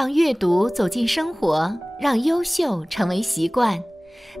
让阅读走进生活，让优秀成为习惯。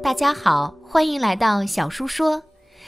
大家好，欢迎来到小叔说，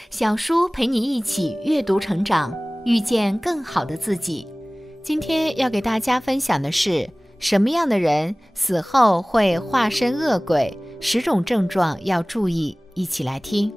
小叔陪你一起阅读成长，遇见更好的自己。今天要给大家分享的是什么样的人死后会化身恶鬼？十种症状要注意，一起来听。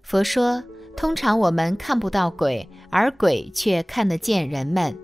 佛说，通常我们看不到鬼，而鬼却看得见人们。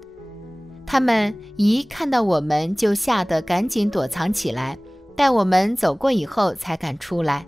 他们一看到我们就吓得赶紧躲藏起来，待我们走过以后才敢出来。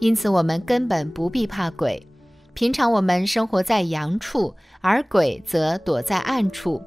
因此，我们根本不必怕鬼。平常我们生活在阳处，而鬼则躲在暗处。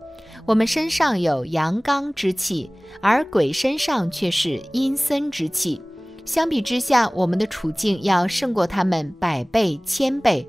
我们身上有阳刚之气，而鬼身上却是阴森之气。相比之下，我们的处境要胜过他们百倍千倍。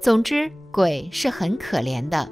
总之，鬼是很可怜的。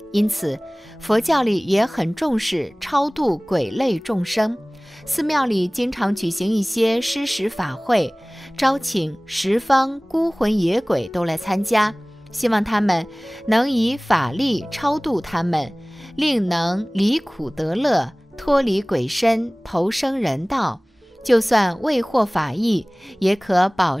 因此，佛教里也很重视超度鬼类众生，寺庙里经常举行一些施食法会，招请十方孤魂野鬼都来参加，希望他们能以法力超度他们，令能离苦得乐，脱离鬼身，投生人道。就算未获法益，也可饱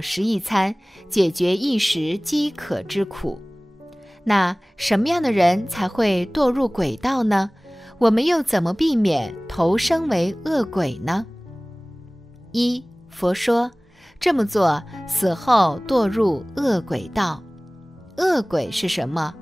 食一餐，解决一时饥渴之苦。那什么样的人才会堕入鬼道呢？我们又怎么避免投生为恶鬼呢？一佛说，这么做死后堕入恶鬼道。恶鬼是什么？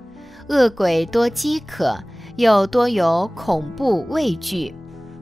恶鬼多饥渴，又多有恐怖畏惧。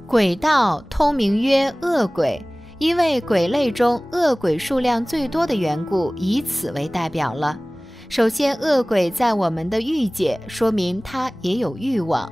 鬼道通名曰恶鬼，因为鬼类中恶鬼数量最多的缘故，以此为代表了。首先，恶鬼在我们的欲界，说明他也有欲望。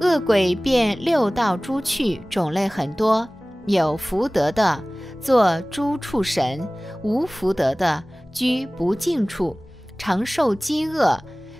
恶鬼变六道诸趣，种类很多，有福德的做诸畜神，无福德的居不净处，常受饥饿，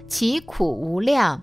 其苦无量，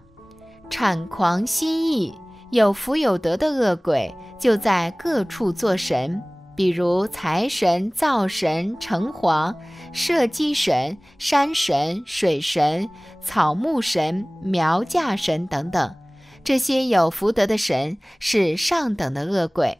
产狂心意。有福有德的恶鬼就在各处做神。比如财神、灶神、城隍、射击神、山神、水神、草木神、苗架神等等，这些有福德的神是上等的恶鬼。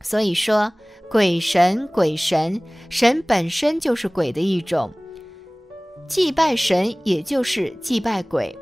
所以说，鬼神、鬼神，神本身就是鬼的一种，祭拜神也就是祭拜鬼，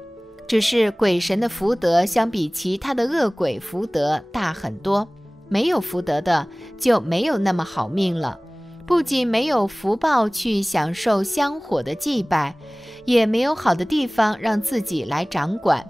只是鬼神的福德相比其他的恶鬼福德大很多。没有福德的就没有那么好命了，不仅没有福报去享受香火的祭拜，也没有好的地方让自己来掌管。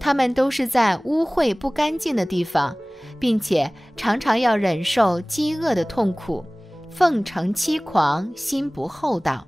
他们都是在污秽不干净的地方，并且常常要忍受饥饿的痛苦，奉承欺狂，心不厚道。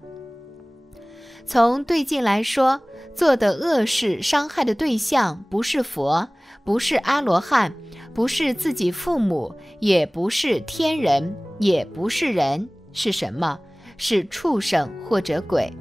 从对境来说，做的恶事伤害的对象不是佛，不是阿罗汉。不是自己父母，也不是天人，也不是人，是什么？是畜生或者鬼。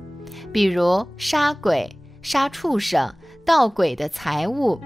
比如杀鬼、杀畜生、盗鬼的财物、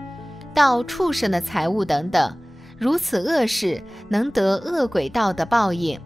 盗畜生的财物等等，如此恶事能得恶鬼道的报应。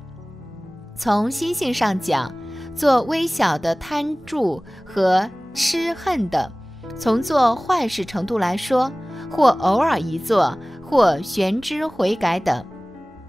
从心性上讲，做微小的贪著和痴恨等；从做坏事程度来说，或偶尔一做。或玄知悔改等，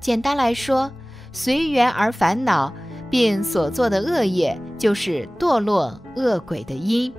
简单来说，随缘而烦恼，并所做的恶业，就是堕落恶鬼的因。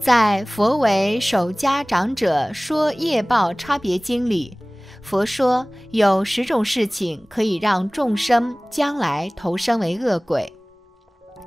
在《佛为守家长者说业报差别经》里，佛说有十种事情可以让众生将来投生为恶鬼：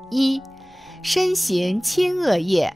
一、身行轻恶业，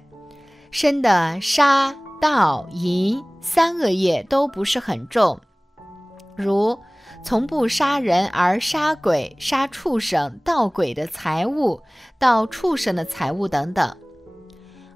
身的杀。盗淫三恶业都不是很重，如从不杀人而杀鬼、杀畜生、盗鬼的财物、盗畜生的财物等等。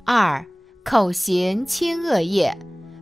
二口行轻恶业，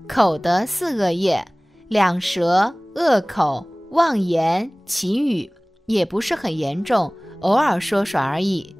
口的四恶业，两舌、恶口、妄言、绮语也不是很严重，偶尔说说而已。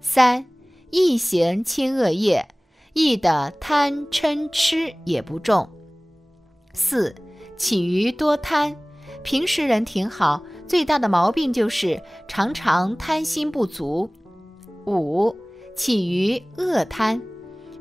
三意行轻恶业。意的贪嗔痴也不重。四起于多贪，平时人挺好，最大的毛病就是常常贪心不足。五起于恶贪，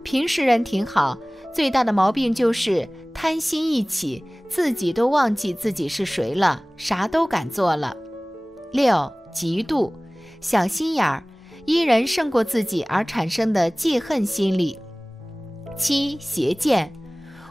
平时人挺好，最大的毛病就是贪心一起，自己都忘记自己是谁了，啥都敢做了。六、嫉妒，小心眼儿，因人胜过自己而产生的记恨心理。七、邪见，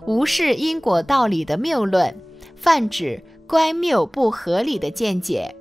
无视因果道理的谬论，泛指乖谬不合理的见解。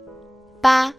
八、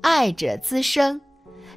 爱者滋生，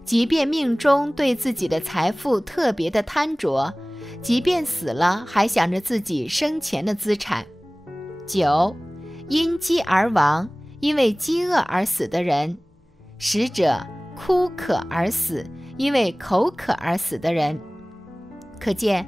即便命中对自己的财富特别的贪着，即便死了还想着自己生前的资产。九，因饥而亡，因为饥饿而死的人；十者枯渴而死，因为口渴而死的人。可见，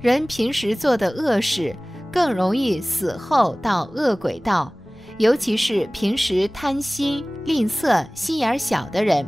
人平时做的恶事，更容易死后到恶鬼道，尤其是平时贪心、吝啬、心眼小的人。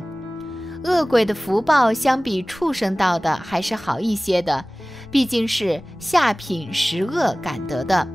恶鬼的福报相比畜生道的还是好一些的，毕竟是下品十恶感得的。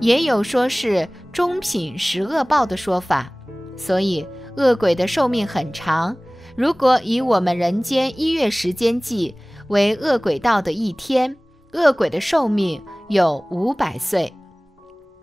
也有说是中品十恶报的说法，所以恶鬼的寿命很长。如果以我们人间一月时间计为恶鬼道的一天，恶鬼的寿命有五百岁。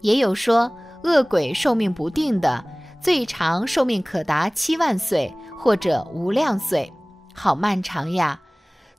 也有说恶鬼寿命不定的，最长寿命可达七万岁或者无量岁，好漫长呀！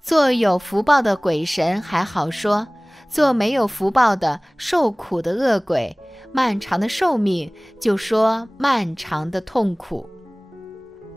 做有福报的鬼神还好说。做没有福报的受苦的恶鬼，漫长的寿命就说漫长的痛苦。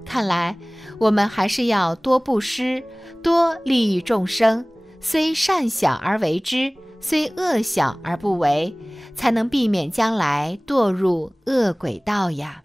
看来我们还是要多布施，多利益众生，虽善小而为之，虽恶小而不为，才能避免将来堕入恶鬼道呀。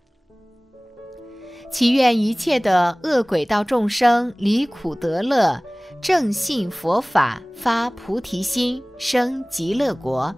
祈愿一切的恶鬼道众生离苦得乐。正信佛法，发菩提心，生极乐国。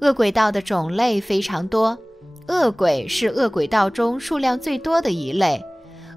恶鬼道的种类非常多，恶鬼是恶鬼道中数量最多的一类。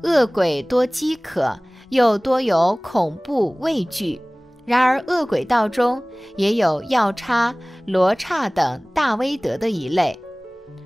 恶鬼多饥渴，又多有恐怖畏惧。然而，恶鬼道中也有药叉、罗刹等大威德的一类。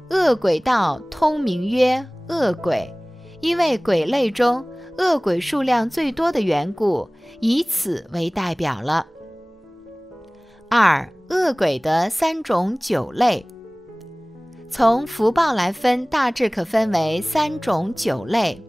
恶鬼道通名曰恶鬼，因为鬼类中恶鬼数量最多的缘故。以此为代表了。二恶鬼的三种酒类，从福报来分，大致可分为三种酒类：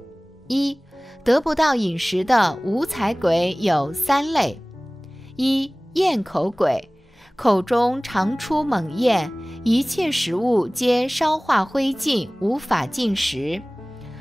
一得不到饮食的五彩鬼有三类，一咽口鬼，口中常出猛咽，一切食物皆烧化灰烬，无法进食。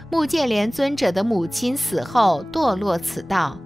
目犍连尊者的母亲死后堕落此道。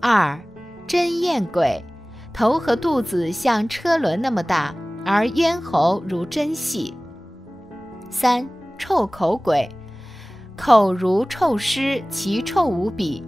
二，真咽鬼，头和肚子像车轮那么大，而咽喉如针细。三，臭口鬼，口如臭尸，奇臭无比。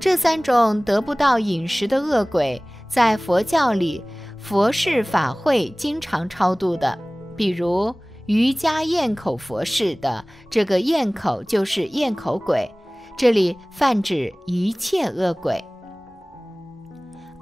这三种得不到饮食的恶鬼，在佛教里佛事法会经常超度的，比如瑜伽咽口佛事的这个咽口就是咽口鬼，这里泛指一切恶鬼。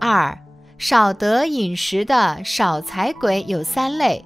二少得饮食的少财鬼有三类：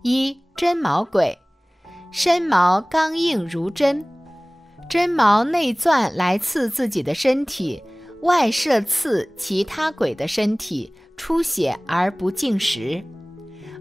一针毛鬼，身毛刚硬如针，针毛内钻来刺自己的身体，外射刺其他鬼的身体，出血而不进食。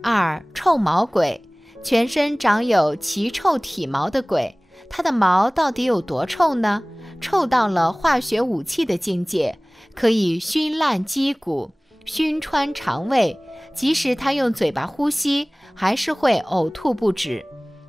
二臭毛鬼，全身长有奇臭体毛的鬼，它的毛到底有多臭呢？臭到了化学武器的境界。可以熏烂肌骨，熏穿肠胃，即使他用嘴巴呼吸，还是会呕吐不止。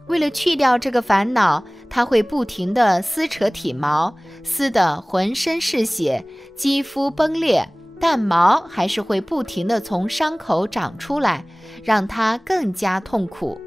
为了去掉这个烦恼，他会不停地撕扯体毛，撕得浑身是血，肌肤崩裂，但毛还是会不停地从伤口长出来，让他更加痛苦。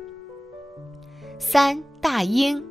三大鹰，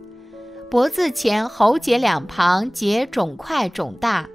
脖子前喉结两旁结肿块肿大。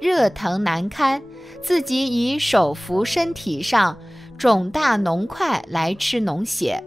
热疼难堪，自己以手扶身体上肿大脓块来吃脓血，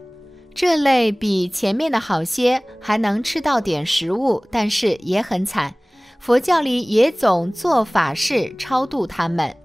这类比前面的好些，还能吃到点食物，但是也很惨。佛教里也总做法事超度他们。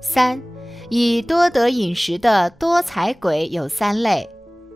三，以多得饮食的多财鬼有三类：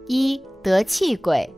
一得气鬼，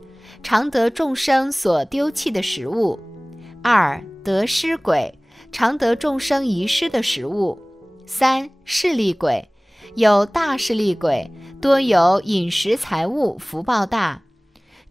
常得众生所丢弃的食物；二得失鬼。常得众生遗失的食物。三势力鬼，有大势力鬼多有饮食财物福报大，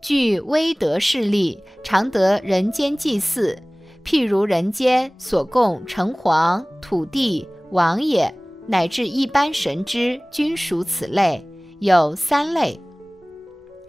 具威德势力，常得人间祭祀。譬如人间所供城隍、土地、王爷，乃至一般神之，均属此类。有三类：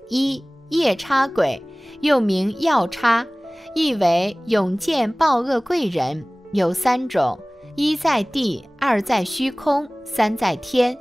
一夜叉鬼，又名药叉，意为永见报恶贵人。有三种：一在地，二在虚空，三在天。《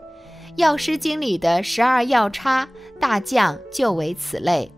药师经》里的十二药叉大将就为此类。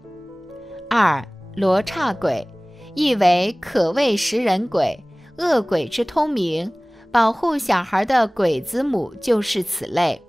二罗刹鬼，意为可畏食人鬼，恶鬼之通名，保护小孩的鬼子母就是此类。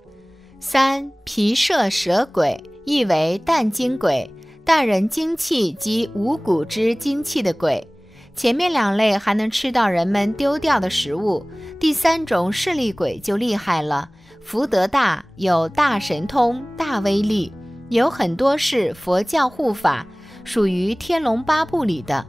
三皮舍蛇鬼，意为淡精鬼，淡人精气及五谷之精气的鬼。前面两类还能吃到人们丢掉的食物，第三种势利鬼就厉害了。福德大，有大神通、大威力，有很多是佛教护法，属于《天龙八部》里的。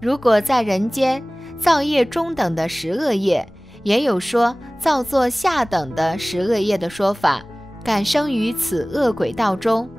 如果在人间造业中等的十恶业，也有说造作下等的十恶业的说法，感生于此恶鬼道中，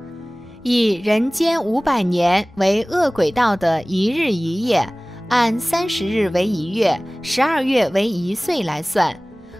以人间五百年为恶鬼道的一日一夜，按三十日为一月，十二月为一岁来算。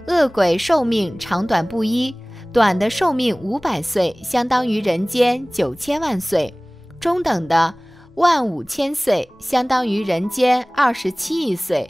恶鬼寿命长短不一，短的寿命五百岁，相当于人间九千万岁；中等的万五千岁，相当于人间二十七亿岁；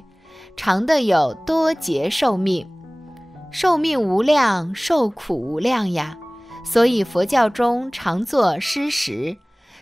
长的有多劫寿命，寿命无量，受苦无量呀。所以佛教中常做施食，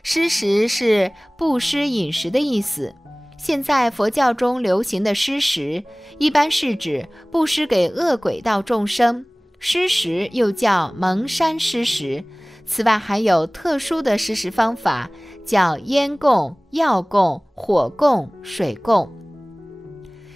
施食是布施饮食的意思。现在佛教中流行的施食，一般是指布施给恶鬼道众生。施食又叫蒙山施食。此外，还有特殊的施食方法，叫烟供、药供、火供、水供。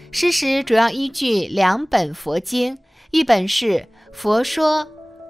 施食主要依据两本佛经，一本是《佛说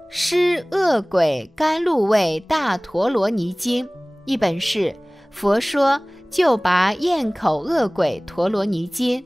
施恶鬼甘露味大陀罗尼经》，一本是《佛说》。就拔咽口恶鬼陀罗尼经。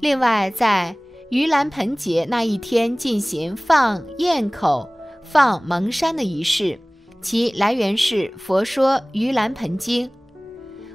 另外，在盂兰盆节那一天进行放咽口、放蒙山的仪式，其来源是《佛说盂兰盆经》。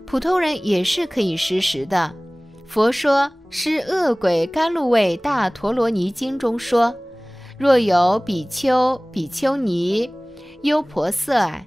普通人也是可以施食的。《佛说施恶鬼甘露味大陀罗尼经》中说：若有比丘、比丘尼、优婆塞、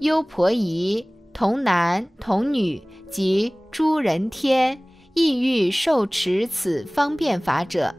优婆夷、童男、童女。及诸人天意欲受持此方便法者，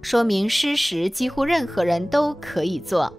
说明施食几乎任何人都可以做。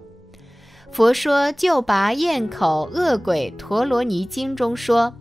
佛说救拔咽口恶鬼陀罗尼经中说：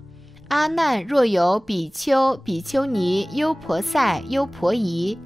阿难若有比丘、比丘尼、优婆塞、优婆夷，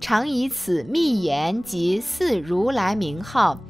常以此密言及四如来名号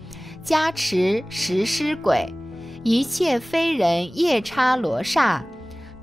加持食施鬼，一切非人夜叉罗刹。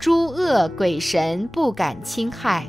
诸恶鬼神不敢侵害。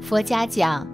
佛家讲，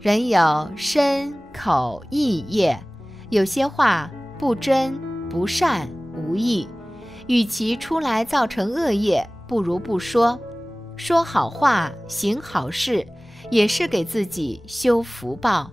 人有身口意业，有些话不真不善无益，与其出来造成恶业，不如不说。说好话，行好事，也是给自己修福报。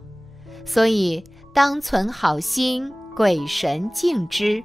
所以，当存好心，鬼神敬之。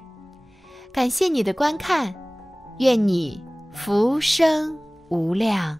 感谢你的观看，愿你。福生无量。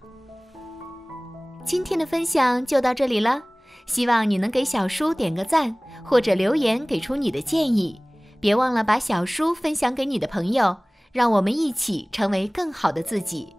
今天的分享就到这里了，希望你能给小叔点个赞，或者留言给出你的建议。别忘了把小叔分享给你的朋友，让我们一起成为更好的自己。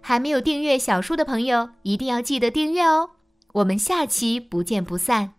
还没有订阅小叔的朋友，一定要记得订阅哦。我们下期不见不散。